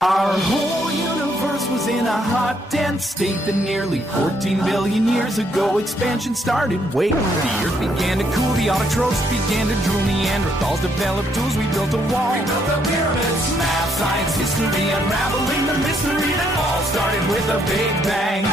Our whole universe was in a hot, dense state that nearly 14 billion years ago expansion started. Wait, the earth began to cool, the autotrophs began to drool, Neanderthals developed tools, we built a wall. We built the pyramids. Math, science, history, unraveling the mystery that all started with a big bang.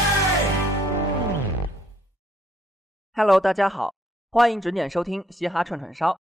Hello，大家好，欢迎准点收听嘻哈串串烧。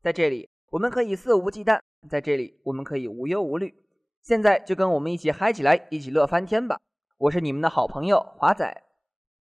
在这里，我们可以肆无忌惮；在这里，我们可以无忧无虑。 现在就跟我们一起嗨起来，一起乐翻天吧！我是你们的好朋友华仔。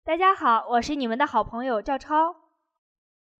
大家好，我是你们的好朋友赵超。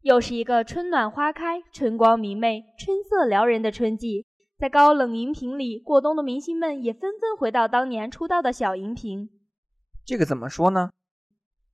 又是一个春暖花开、春光明媚、春色撩人的春季，在高冷荧屏里过冬的明星们也纷纷回到当年出道的小荧屏。这个怎么说呢？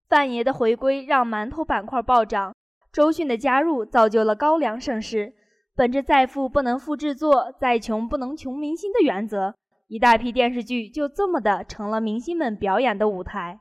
范爷的回归让馒头板块暴涨，周迅的加入造就了高粱盛世。本着“再富不能富制作，再穷不能穷明星”的原则。一大批电视剧就这么的成了明星们表演的舞台。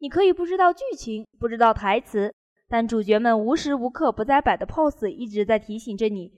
你可以不知道剧情，不知道台词，但主角们无时无刻不在摆的 pose 一直在提醒着你，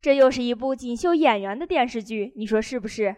这又是一部锦绣演员的电视剧。你说是不是？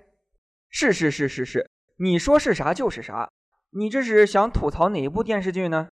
是是是是是，你说是啥就是啥。你这是想吐槽哪一部电视剧呢？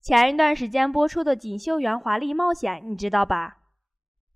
前一段时间播出的《锦绣园华丽冒险》，你知道吧？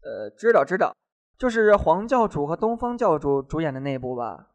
呃，知道知道。就是黄教主和东方教主主演的那部吧。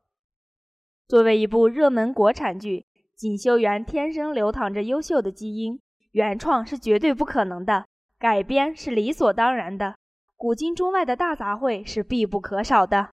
作为一部热门国产剧，《锦绣缘》天生流淌着优秀的基因，原创是绝对不可能的，改编是理所当然的，古今中外的大杂烩是必不可少的。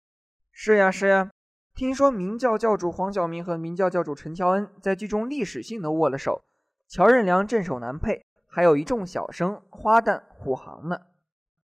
是呀是呀，听说明教教主黄晓明和明教教主陈乔恩在剧中历史性的握了手，乔任梁镇守南配，还有一众小生花旦护航呢。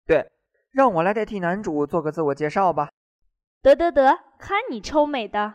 对。让我来代替男主做个自我介绍吧。得得得，看你臭美的！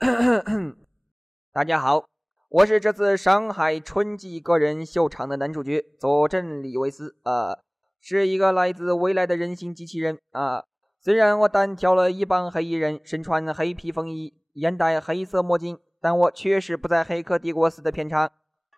大家好，我是这次上海春季个人秀场的男主角佐镇李维斯啊，是一个来自未来的人形机器人啊。虽然我单挑了一帮黑衣人，身穿黑皮风衣，眼戴黑色墨镜，但我确实不在《黑客帝国四》的片场。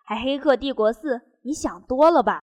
还《黑客帝国四》？你想多了吧？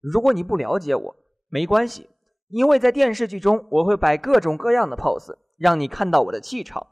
如果你不了解我。没关系，因为在电视剧中，我会摆各种各样的 pose，让你看到我的气场；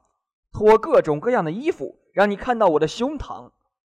脱各种各样的衣服，让你看到我的胸膛；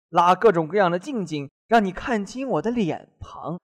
拉各种各样的近景，让你看清我的脸庞。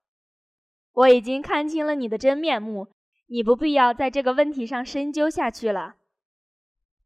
我已经看清了你的真面目，你不必要在这个问题上深究下去了。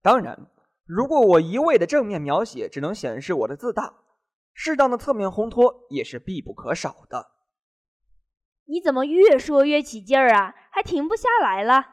当然，如果我一味的正面描写只能显示我的自大，适当的侧面烘托也是必不可少的。你怎么越说越起劲儿啊？还停不下来了？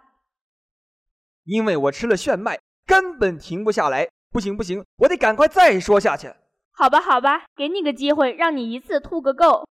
因为我吃了炫迈，根本停不下来。不行不行，我得赶快再说下去。好吧好吧，给你个机会，让你一次吐个够。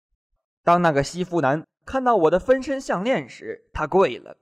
当那个西服男看到我的分身项链时，他跪了；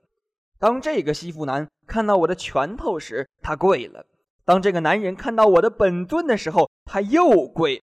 当这个西服男看到我的拳头时，他跪了；当这个男人看到我的本尊的时候，他又跪。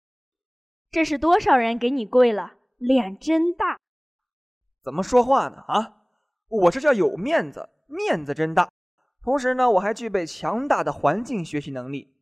这是多少人给你跪了？脸真大。怎么说话呢？啊，我这叫有面子，面子真大。同时呢，我还具备强大的环境学习能力，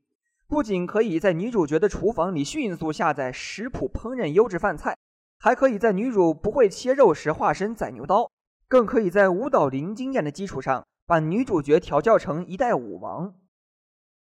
不仅可以在女主角的厨房里迅速下载食谱烹饪优质饭菜，还可以在女主不会切肉时化身宰牛刀，更可以在舞蹈零经验的基础上把女主角调教成一代舞王。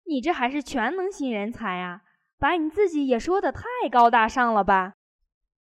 你这还是全能型人才啊！把你自己也说的太高大上了吧？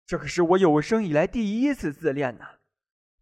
这可是我有生以来第一次自恋呐，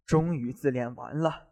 终于自恋完了。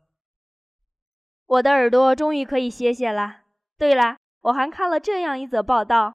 我的耳朵终于可以歇歇了。对了，我还看了这样一则报道。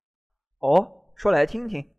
哦，说来听听。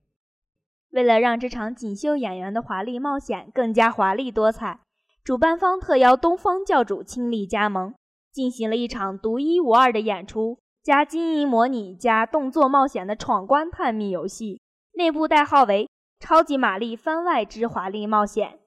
为了让这场锦绣演员的华丽冒险更加华丽多彩，主办方特邀东方教主亲力加盟，进行了一场独一无二的演出，加经营模拟加动作冒险的闯关探秘游戏，内部代号为。超级玛丽番外之华丽冒险，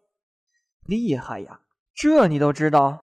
厉害呀！这你都知道？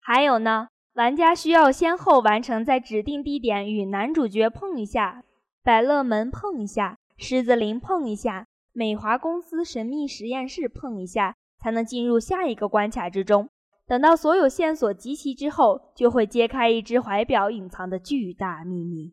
还有呢，玩家需要先后完成在指定地点与男主角碰一下，百乐门碰一下，狮子林碰一下，美华公司神秘实验室碰一下，才能进入下一个关卡之中。等到所有线索集齐之后，就会揭开一只怀表隐藏的巨大秘密。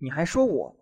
你还说我？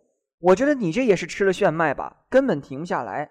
我觉得你这也是吃了炫迈吧，根本停不下来。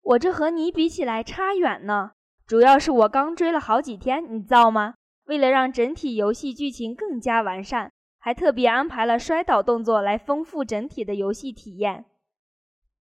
我这和你比起来差远呢，主要是我刚追了好几天，你造吗？为了让整体游戏剧情更加完善，还特别安排了摔倒动作来丰富整体的游戏体验。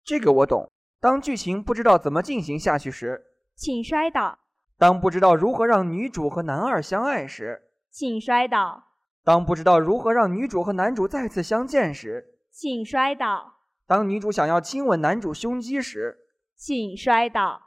这个我懂。当剧情不知道怎么进行下去时，请摔倒；当不知道如何让女主和男二相爱时，请摔倒；当不知道如何让女主和男主再次相见时，请摔倒；当女主想要亲吻男主胸肌时，请摔倒。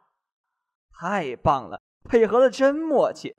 太棒了，配合的真默契。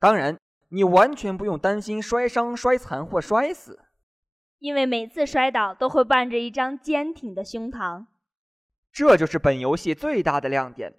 当然，你完全不用担心摔伤、摔残或摔死，因为每次摔倒都会伴着一张坚挺的胸膛。这就是本游戏最大的亮点。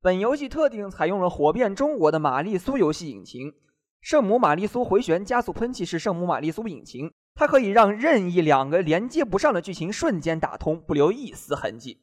本游戏特定采用了火遍中国的玛丽苏游戏引擎，圣母玛丽苏回旋加速喷气式圣母玛丽苏引擎，它可以让任意两个连接不上的剧情瞬间打通，不留一丝痕迹。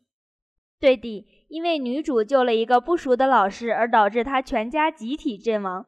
对的，因为女主救了一个不熟的老师，而导致她全家集体阵亡。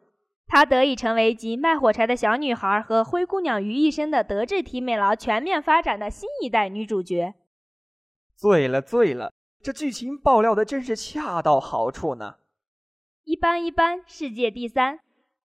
她得以成为集卖火柴的小女孩和灰姑娘于一身的德智体美劳全面发展的新一代女主角。醉了，醉了！这剧情爆料的真是恰到好处呢。一般一般，世界第三。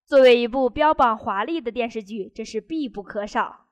作为一部标榜华丽的电视剧，这是必不可少。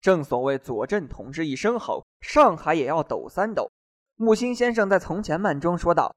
正所谓左镇同志一声吼，上海也要抖三抖。木心先生在《从前慢》中说道：“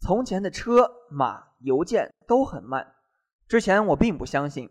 从前的车马邮件都很慢。”之前我并不相信，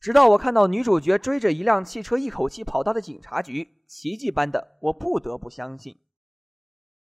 直到我看到女主角追着一辆汽车一口气跑到了警察局，奇迹般的，我不得不相信。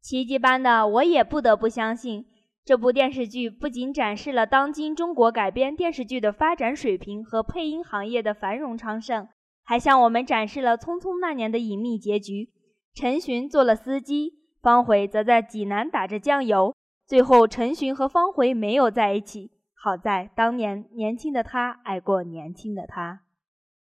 奇迹般的，我也不得不相信，这部电视剧不仅展示了当今中国改编电视剧的发展水平和配音行业的繁荣昌盛，还向我们展示了《匆匆那年》的隐秘结局。陈寻做了司机，方茴则在济南打着酱油，最后陈寻和方茴没有在一起。好在当年年轻的他爱过年轻的他。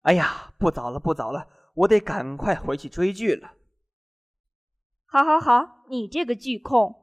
哎呀，不早了，不早了，我得赶快回去追剧了。好，好，好，你这个剧控！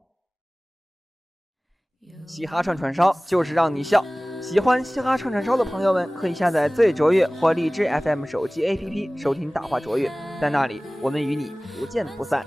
嘻哈串串烧就是让你笑。喜欢嘻哈串串烧的朋友们，可以下载最卓越或荔枝 FM 手机 APP 收听大话卓越，在那里我们与你不见不散。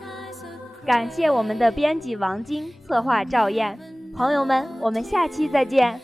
感谢我们的编辑王晶，策划赵燕。朋友们，我们下期再见。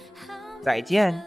再见。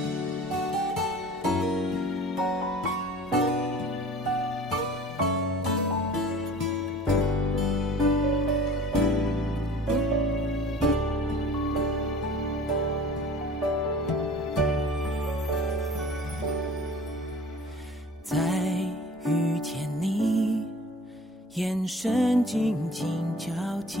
眼神紧紧交集，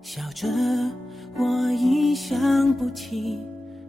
笑着，我已想不起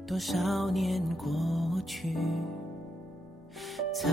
多少年过去，曾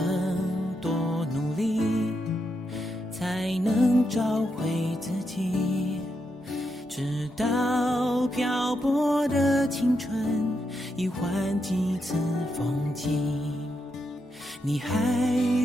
多努力才能找回自己，直到漂泊的青春已换几次风景。你还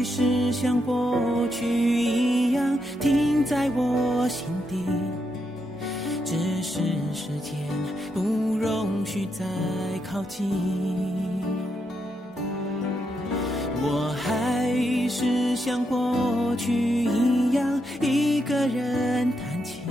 是像过去一样停在我心底，只是时间不容许再靠近。我还是像过去一样一个人弹琴，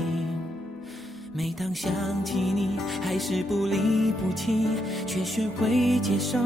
每当想起你，还是不离不弃，却学会接受。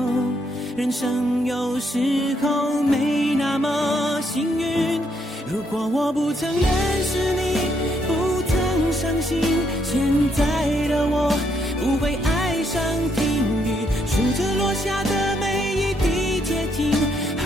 人生有时候没那么幸运。如果我不曾认识你，不曾伤心，现在的我不会爱上听雨，数着落下的每一滴结晶，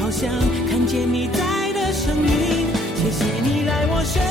好像看见你在的声音。谢谢你来我生，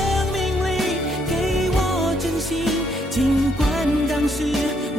尽管当时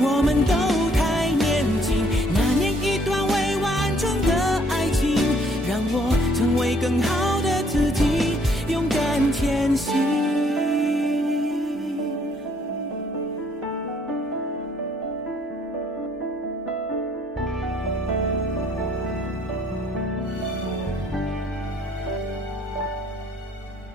我们都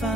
方，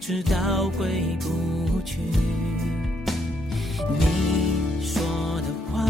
直到回不去。你说的话，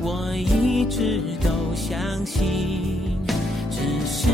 我一直都相信，只是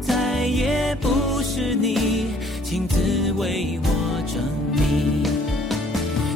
再也不是你亲自为我证明。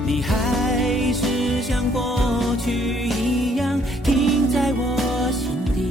你还是像过去一样停在我心底，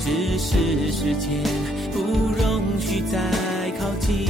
只是时间再靠近。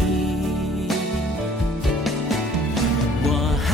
我还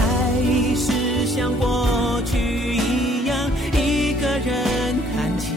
是像过去一样一个人弹琴，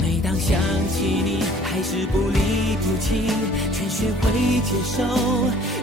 每当想起你，还是不离不弃，却学会接受。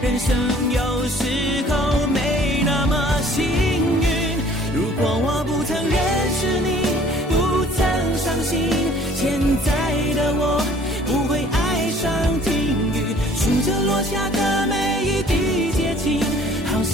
人生有时候没那么幸运，如果我不曾认识你，不曾伤心，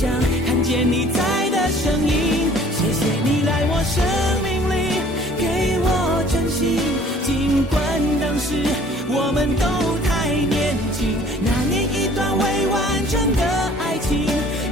想看见你在的身影。谢谢你来我生命里，给我真心，尽管当时我们都太年轻。那年一段未完成的爱情，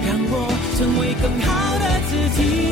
让我成为更好的自己。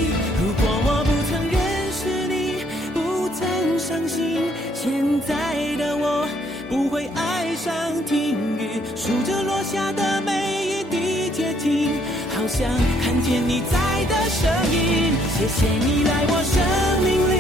见你在的声音。谢谢你来我生命里，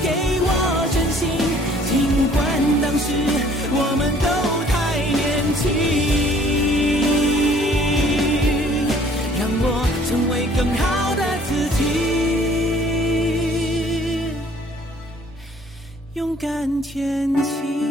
给我真心，尽管当时我们都太年轻，让我成为更好的自己，勇敢前行。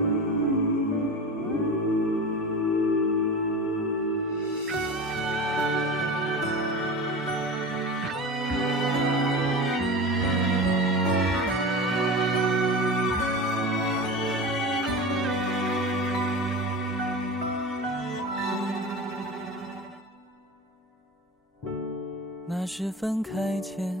那是分开前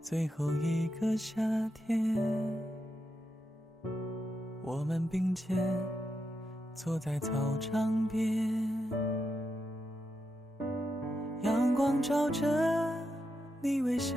最后一个夏天，我们并肩坐在操场边，阳光照着你微笑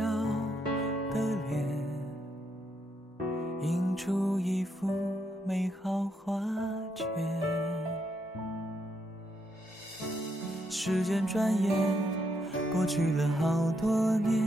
的脸，映出一幅美好画卷。时间转眼。过去了好多年，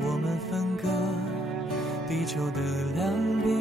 我们分隔地球的两边，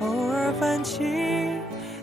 偶尔翻起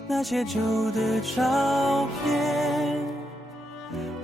那些旧的照片，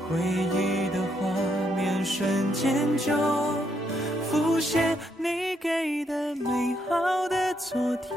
回忆的画面瞬间就浮现，你给的美好的昨天，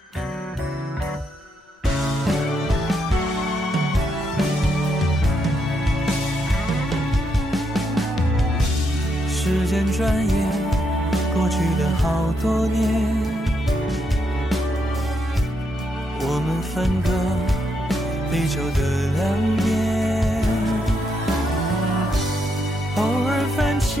起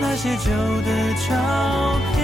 那些旧的照片，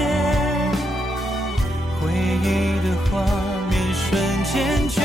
回忆的画面瞬间就。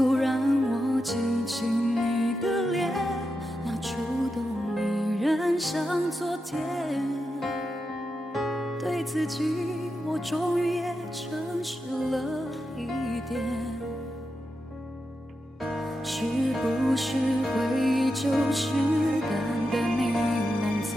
突然我记起你的脸，那触动依然像昨天，对自己，我终于也诚实了一点，是不是回忆就是淡淡你弄脏，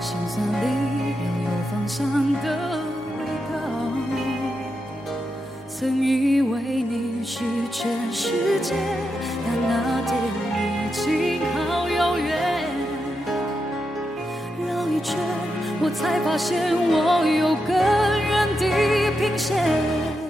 心酸里要有方向的。曾以为你是全世界但那天已经好遥远。绕一圈我才发现我有更远地平线。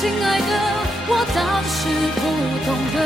亲爱的，我当时不懂得，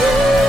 see